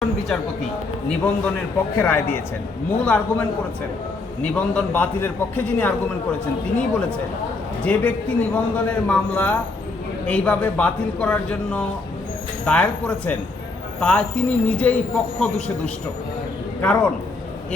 বিচারপতি নিবন্ধনের পক্ষে রায় দিয়েছেন, মূল আর্গুমেন্ট করেছেন। নিবন্ধন বাতিলের পক্ষে যিনি আর্গুমেন্ট করেছেন, তিনিই বলেছেন যে ব্যক্তি নিবন্ধনের মামলা এইভাবে বাতিল করার জন্য দায়ের করেছেন, তা তিনি নিজেই পক্ষ দোষে দুষ্ট। কারণ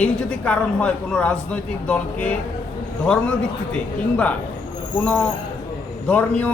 এই যদি কারণ হয় কোনো রাজনৈতিক দলকে ধর্মের ভিত্তিতে কিংবা কোনো ধর্মীয়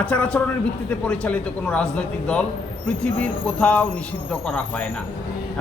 আচার আচরণের ভিত্তিতে পরিচালিত কোনো রাজনৈতিক দল পৃথিবীর কোথাও নিষিদ্ধ করা হয় না।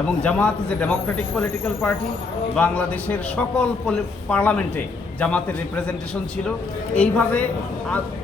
এবং জামাত যে ডেমোক্রেটিক পলিটিক্যাল পার্টি বাংলাদেশের সকল পার্লামেন্টে জামাতের রিপ্রেজেন্টেশন ছিল। এইভাবে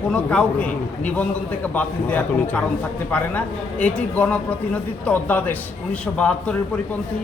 কোনো কাউকে নিবন্ধন থেকে বাতিল দেওয়ার কোনো কারণ থাকতে পারে না। এটি গণপ্রতিনিধিত্ব অধ্যাদেশ উনিশশো বাহাত্তরের পরিপন্থী,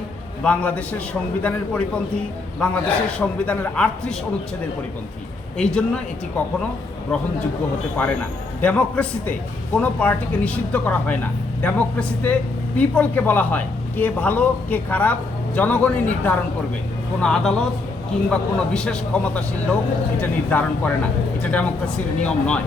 বাংলাদেশের সংবিধানের পরিপন্থী, বাংলাদেশের সংবিধানের আটত্রিশ অনুচ্ছেদের পরিপন্থী। এই জন্য এটি কখনো গ্রহণযোগ্য হতে পারে না। ডেমোক্রেসিতে কোনো পার্টিকে নিষিদ্ধ করা হয় না। ডেমোক্রেসিতে পিপলকে বলা হয় কে ভালো কে খারাপ জনগণই নির্ধারণ করবে। কোনো আদালত কিংবা কোনো বিশেষ ক্ষমতাশীল লোক এটা নির্ধারণ করে না। এটা ডেমোক্রেসির নিয়ম নয়।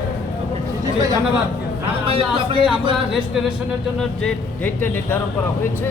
ধন্যবাদ। আজকে আমরা রেস্টোরেশনের জন্য যে ডেটটা নির্ধারণ করা হয়েছে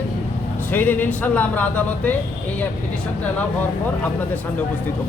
সেই দিন ইনশাল্লাহ আমরা আদালতে এই পিটিশনটা এলাও হওয়ার পর আপনাদের সামনে উপস্থিত হব।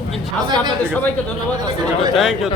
আপনাদের সবাইকে ধন্যবাদ।